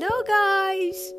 Hello, guys.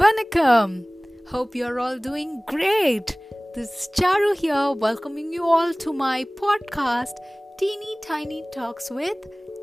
Vanakkam. Hope you're all doing great. This is Charu here, welcoming you all to my podcast, Teeny Tiny Talks with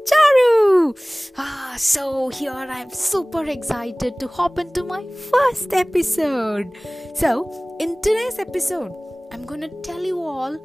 Charu. Ah, so here I'm super excited to hop into my first episode. So, in today's episode, I'm gonna tell you all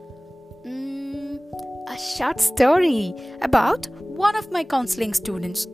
mm, a short story about one of my counseling students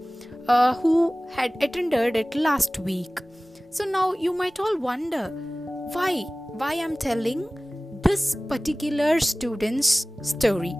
uh, who had attended it last week. So now you might all wonder why why I'm telling this particular student's story.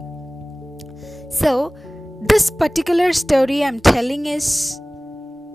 So this particular story I'm telling is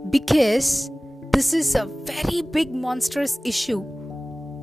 because this is a very big monstrous issue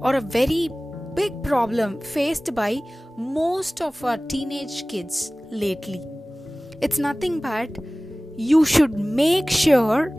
or a very big problem faced by most of our teenage kids lately. It's nothing but you should make sure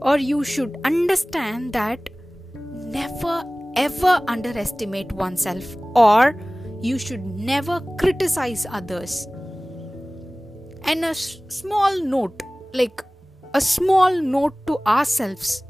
or you should understand that never ever underestimate oneself or you should never criticize others. And a s- small note like a small note to ourselves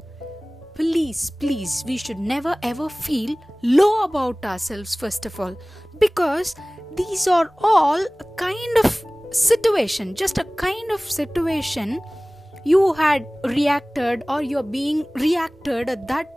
please please we should never ever feel low about ourselves first of all because these are all kind of situation, just a kind of situation you had reacted or you're being reacted at that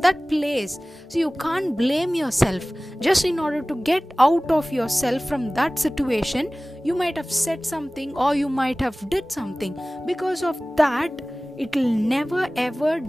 that place. So you can't blame yourself. Just in order to get out of yourself from that situation you might have said something or you might have did something. Because of that it'll never ever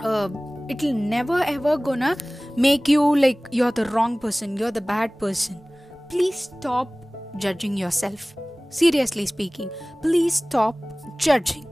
uh, it'll never ever gonna make you like you're the wrong person you're the bad person. Please stop judging yourself. Seriously speaking, please stop judging.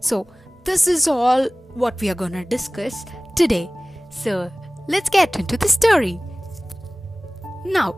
So, this is all what we are going to discuss today. So, let's get into the story. Now,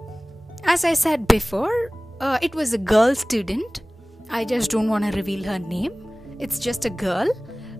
as I said before, uh, it was a girl student. I just don't want to reveal her name. It's just a girl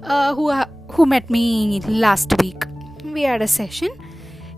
uh, who uh, who met me last week. We had a session.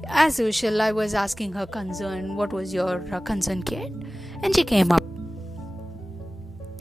As usual, I was asking her concern. What was your concern, kid? and she came up.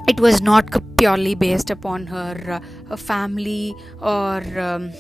It was not purely based upon her, uh, her family or um,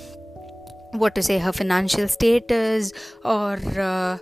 what to say, her financial status or uh,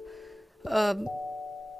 uh,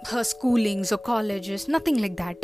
her schoolings or colleges, nothing like that.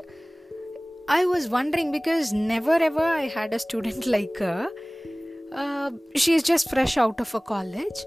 I was wondering because never ever I had a student like her. Uh, she is just fresh out of a college.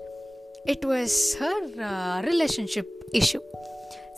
It was her uh, relationship issue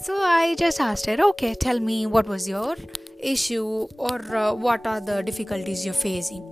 so I just asked her, okay, tell me what was your issue or uh, what are the difficulties you're facing.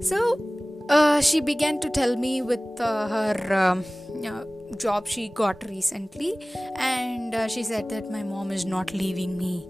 So uh, she began to tell me with uh, her um, uh, job she got recently, and uh, she said that my mom is not leaving me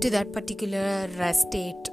to that particular uh, state.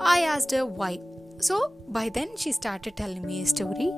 I asked her why. So by then she started telling me a story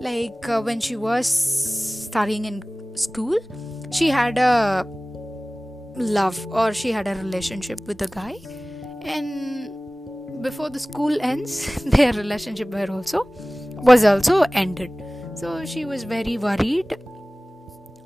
like when she was studying in school she had a love or she had a relationship with a guy. And before the school ends their relationship were also was also ended. So she was very worried.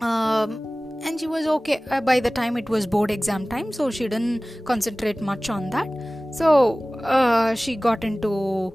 Um, and she was okay uh, by the time it was board exam time so she didn't concentrate much on that. So uh, she got into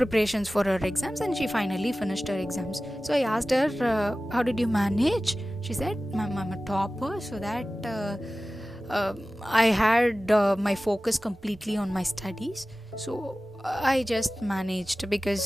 preparations for her exams and she finally finished her exams. So i asked her uh, how did you manage? She said i'm, a topper. So that uh, uh, i had uh, my focus completely on my studies. So i just managed because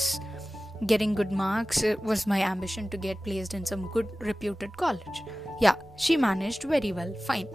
getting good marks was my ambition to get placed in some good reputed college. Yeah she managed very well. Fine.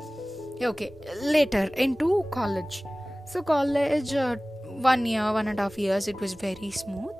Okay later into college. So college uh, one year one and a half years it was very smooth.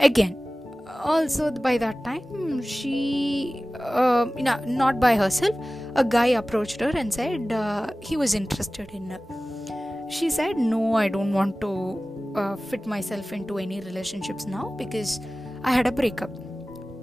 Again also by that time she uh, you know, not by herself a guy approached her and said uh, he was interested in her. She said no i don't want to uh, fit myself into any relationships now because i had a breakup.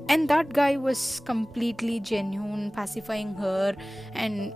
And that guy was completely genuine pacifying her and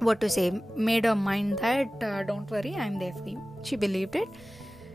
what to say made her mind that uh, don't worry i'm there for you. She believed it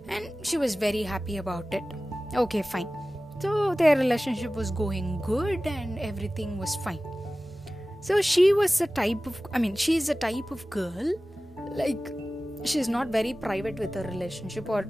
and she was very happy about it. Okay fine. So their relationship was going good and everything was fine. So she was a type of i mean she's a type of girl like she's not very private with her relationship or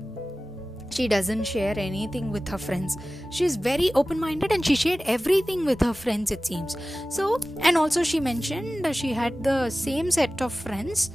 she doesn't share anything with her friends. She's very open minded and she shared everything with her friends it seems. So and also she mentioned she had the same set of friends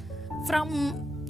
from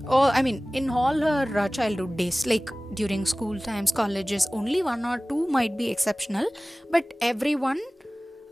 oh i mean in all her uh, childhood days like during school times colleges only one or two might be exceptional but everyone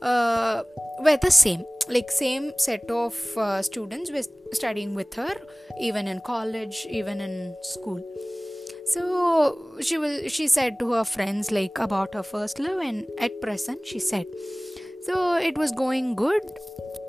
uh, were the same. Like same set of uh, students were studying with her even in college even in school so she was she said to her friends like about her first love and at present she said so it was going good.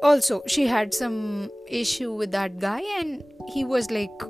Also she had some issue with that guy and he was like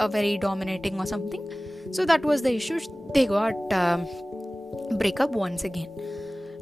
a very dominating or something. So that was the issue. They got um, breakup once again.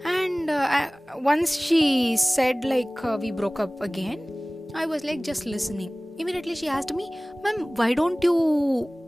And uh, I, once she said like uh, we broke up again i was like just listening. Immediately she asked me ma'am why don't you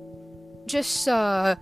just uh,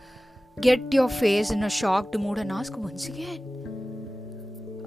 get your face in a shocked mood and ask once again.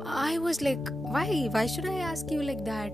I was like, why? Why should I ask you like that?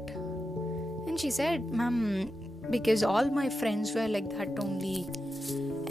And she said, Ma'am, because all my friends were like that only.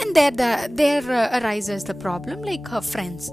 And there, the, there uh, arises the problem, like her friends.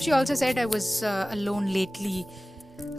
She also said I was uh, alone lately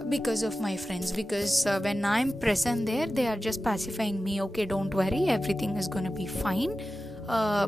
because of my friends. Because uh, when I'm present there, they are just pacifying me. Okay, don't worry, everything is gonna be fine. Uh,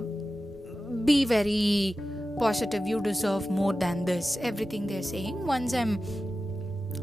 be very positive. You deserve more than this. Everything they're saying. Once i'm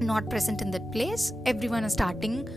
not present in that place everyone is starting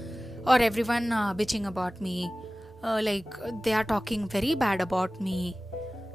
or everyone uh, bitching about me. Uh, like they are talking very bad about me.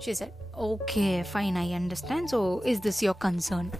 She said okay fine i understand. So is this your concern?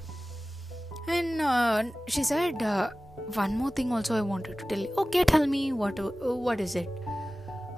And uh, she said uh, one more thing also i wanted to tell you. Okay tell me what what is it?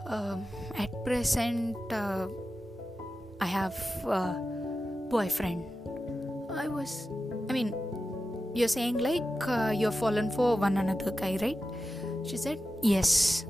Um, at present uh, I have a boyfriend. I was, I mean, you're saying like uh, you're fallen for one another guy, right? She said, Yes.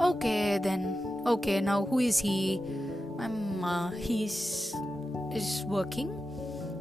Okay, then. Okay, now who is he? Um, uh, he's is working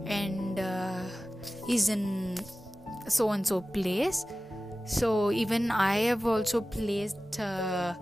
and uh, he's in so and so place. So even I have also placed uh,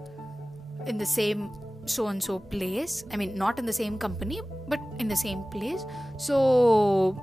in the same so and so place. I mean not in the same company but in the same place. So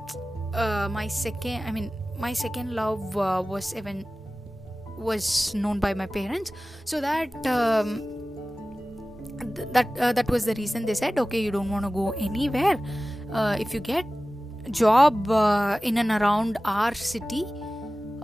uh, my second i mean my second love uh, was even was known by my parents. So that um, th- that uh, that was the reason they said okay you don't want to go anywhere. Uh, if you get job uh, in and around our city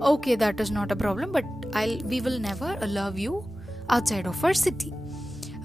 okay that is not a problem but i'll we will never love you outside of our city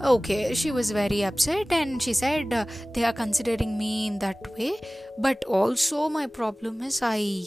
okay she was very upset and she said uh, they are considering me in that way. But also my problem is i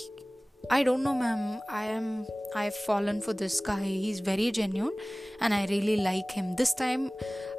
i don't know ma'am. I am i've fallen for this guy. He's very genuine and i really like him. This time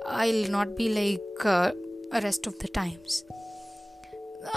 i'll not be like uh, rest of the times.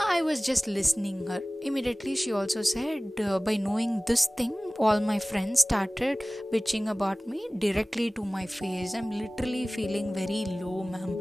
I was just listening her. Immediately she also said uh, by knowing this thing all my friends started bitching about me directly to my face. I'm literally feeling very low, ma'am,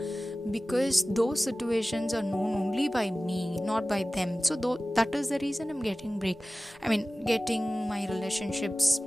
because those situations are known only by me, not by them. So th- that is the reason I'm getting break. I mean, getting my relationships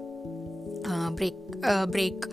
uh, break uh, break.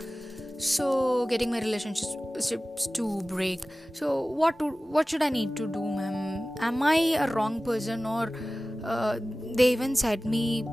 So getting my relationships to break. So what to, what should I need to do, ma'am? Am I a wrong person or uh, they even said me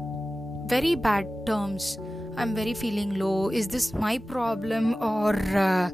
very bad terms. I'm very feeling low. Is this my problem or uh,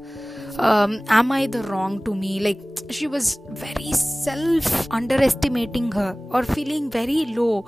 um, am i the wrong to me? Like she was very self underestimating her or feeling very low.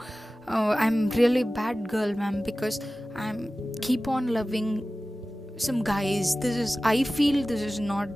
Uh, i'm really bad girl ma'am because i'm keep on loving some guys. This is i feel this is not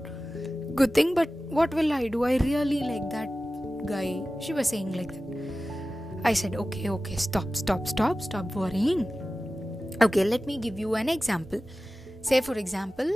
good thing but what will i do? I really like that guy. She was saying like that I said, okay, okay, stop, stop, stop, stop worrying. Okay, let me give you an example. Say, for example,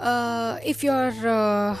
uh, if you're uh,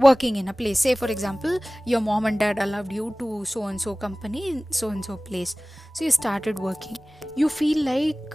working in a place, say, for example, your mom and dad allowed you to so and so company in so and so place, so you started working. You feel like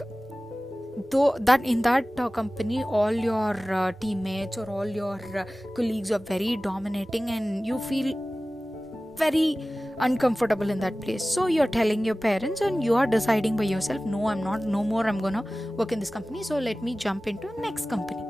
though that in that uh, company all your uh, teammates or all your uh, colleagues are very dominating and you feel very uncomfortable in that place. So you're telling your parents and you are deciding by yourself no i'm not no more i'm gonna work in this company so let me jump into next company.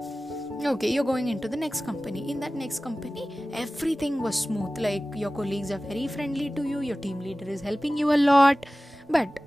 Okay you're going into the next company. In that next company everything was smooth. Like your colleagues are very friendly to you your team leader is helping you a lot. But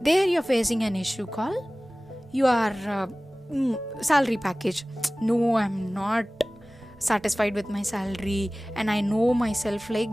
there you're facing an issue called your uh, mm, salary package. No i'm not satisfied with my salary and i know myself like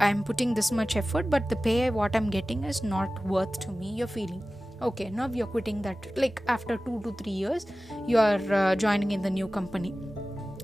i'm putting this much effort but the pay what i'm getting is not worth to me you're feeling. Okay now you're quitting that. Like after two to three years you are uh, joining in the new company.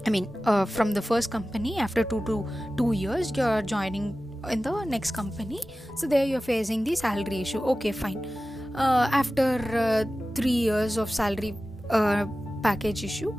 I mean uh, from the first company after two to two years you're joining in the next company. So there you're facing the salary issue. Okay fine. Uh, after uh, three years of salary uh, package issue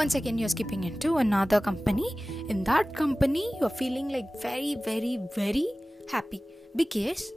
once again you're skipping into another company. In that company you're feeling like very very very happy. Because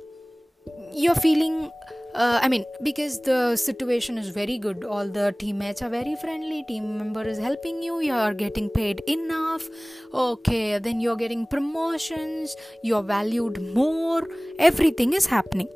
you're feeling uh, I mean, because the situation is very good, all the teammates are very friendly, team member is helping you, you are getting paid enough, okay, then you're getting promotions, you're valued more, everything is happening.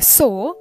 So,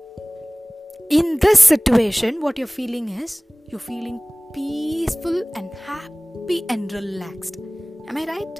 in this situation, what you're feeling is you're feeling peaceful and happy and relaxed. Am I right?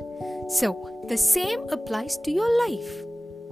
So, the same applies to your life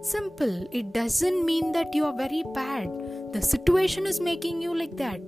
Simple. It doesn't mean that you are very bad. The situation is making you like that.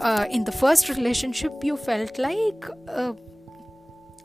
Uh, in the first relationship, you felt like uh,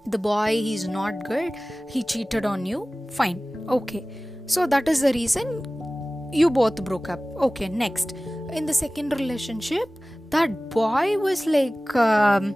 the boy he's not good, he cheated on you. Fine. Okay. So that is the reason you both broke up. Okay. Next. In the second relationship, that boy was like. Um,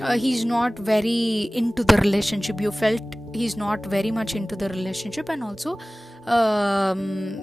uh, he's not very into the relationship. You felt he's not very much into the relationship and also um,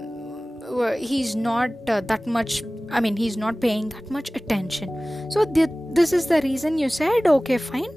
he's not uh, that much i mean he's not paying that much attention. So th- this is the reason you said okay fine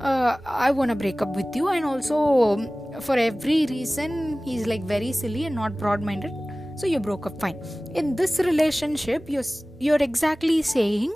uh, i want to break up with you. And also um, for every reason he's like very silly and not broad minded so you broke up fine in this relationship you're you're exactly saying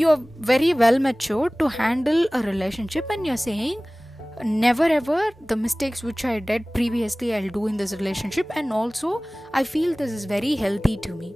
you're very well matured to handle a relationship and you're saying never ever the mistakes which I did previously I'll do in this relationship, and also I feel this is very healthy to me.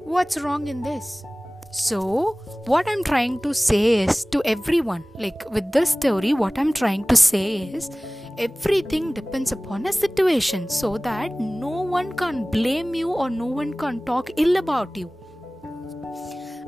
What's wrong in this? So, what I'm trying to say is to everyone, like with this story, what I'm trying to say is everything depends upon a situation so that no one can blame you or no one can talk ill about you.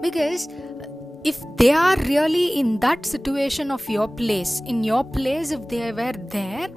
Because if they are really in that situation of your place in your place if they were there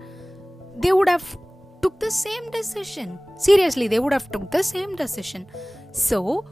they would have took the same decision seriously they would have took the same decision so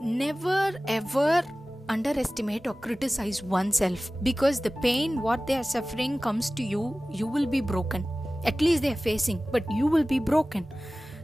never ever underestimate or criticize oneself because the pain what they are suffering comes to you you will be broken. At least they are facing but you will be broken.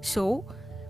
So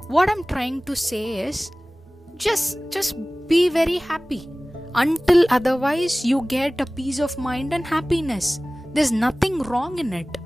what i'm trying to say is just just be very happy. Until otherwise you get a peace of mind and happiness. There's nothing wrong in it.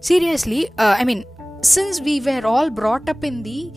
Seriously uh, i mean since we were all brought up in the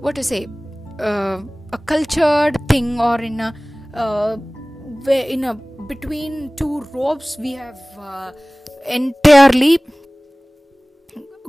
what to say uh, a cultured thing or in a uh, in a between two ropes we have uh, entirely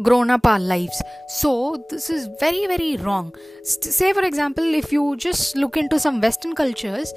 grown up our lives. So this is very very wrong. Say for example if you just look into some western cultures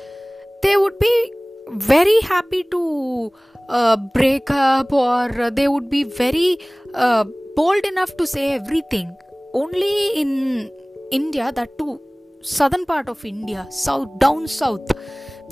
they would be very happy to uh, break up or they would be very uh, bold enough to say everything. Only in india that too southern part of india south down south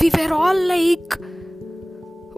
we were all like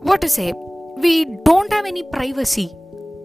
what to say? We don't have any privacy.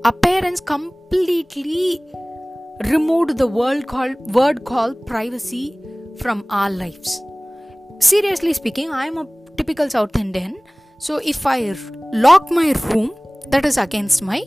Our parents completely removed the word called word called privacy from our lives. Seriously speaking, I am a typical South Indian. So if I lock my room, that is against my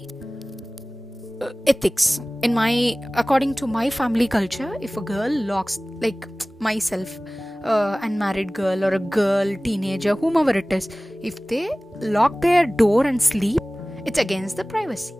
uh, ethics. In my, according to my family culture, if a girl locks, like myself, uh, unmarried girl or a girl, teenager, whomever it is, if they lock their door and sleep, it's against the privacy.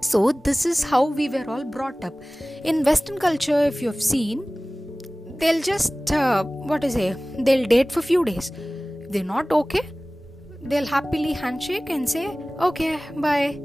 So, this is how we were all brought up. In Western culture, if you have seen, they'll just uh, what is it they'll date for few days they're not okay they'll happily handshake and say okay bye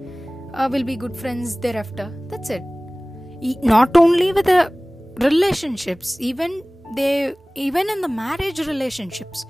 uh, we'll be good friends thereafter. That's it. Not only with the relationships even they even in the marriage relationships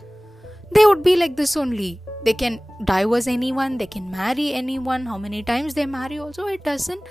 they would be like this only. They can divorce anyone they can marry anyone. How many times they marry also it doesn't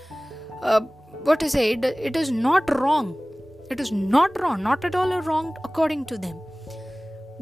uh, what to say it, it is not wrong. It is not wrong not at all wrong according to them.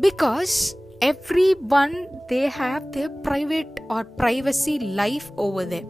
Because everyone they have their private or privacy life over there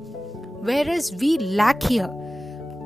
whereas we lack here.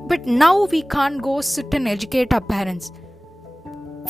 But now we can't go sit and educate our parents.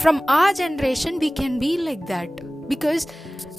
From our generation we can be like that. Because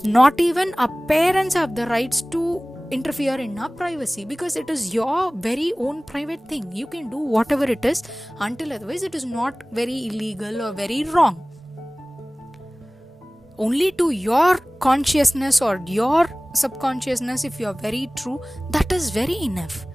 not even our parents have the rights to interfere in our privacy. Because it is your very own private thing. You can do whatever it is. Until otherwise it is not very illegal or very wrong. Only to your consciousness or your subconsciousness if you are very true that is very enough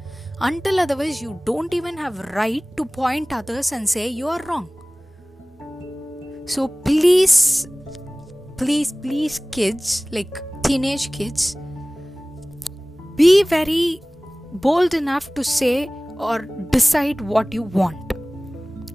until otherwise you don't even have right to point others and say you are wrong. So please please please kids like teenage kids be very bold enough to say or decide what you want.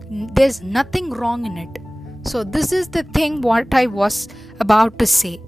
There's nothing wrong in it. So this is the thing what i was about to say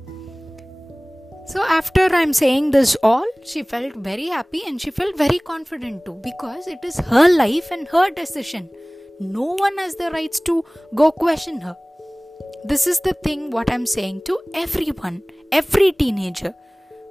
so after i'm saying this all she felt very happy and she felt very confident too because it is her life and her decision. No one has the rights to go question her. This is the thing what i'm saying to everyone every teenager.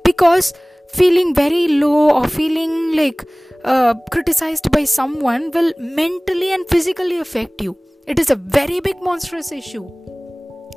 Because feeling very low or feeling like uh, criticized by someone will mentally and physically affect you. It is a very big monstrous issue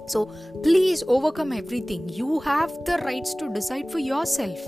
so please overcome everything. You have the rights to decide for yourself.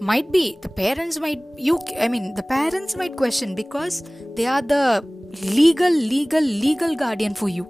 Might be the parents might you i mean the parents might question because they are the legal legal legal guardian for you.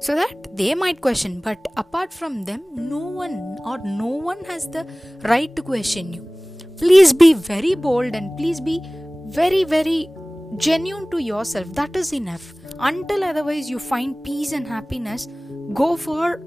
So that they might question but apart from them no one or no one has the right to question you. Please be very bold and please be very very genuine to yourself. That is enough until otherwise you find peace and happiness go for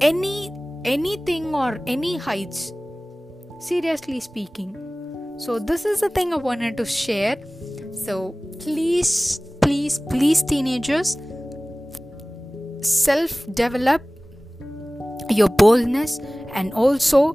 any anything or any heights seriously speaking. So this is the thing i wanted to share. So please please please teenagers self develop your boldness and also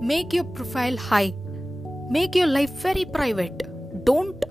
make your profile high. Make your life very private. Don't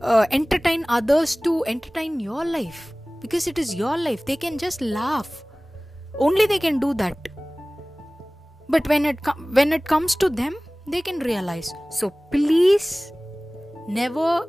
uh, entertain others to entertain your life. Because it is your life. They can just laugh. Only they can do that. But when it com- when it comes to them they can realize. So please never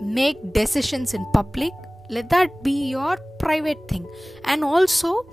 make decisions in public. Let that be your private thing. And also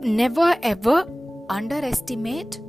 never ever underestimate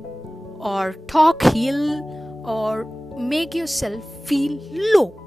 or talk ill or make yourself feel low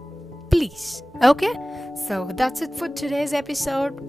okay? So that's it for today's episode.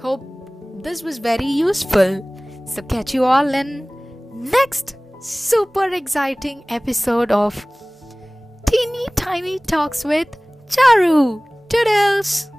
Hope this was very useful. So catch you all in next super exciting episode of teeny tiny talks with charu. Toodles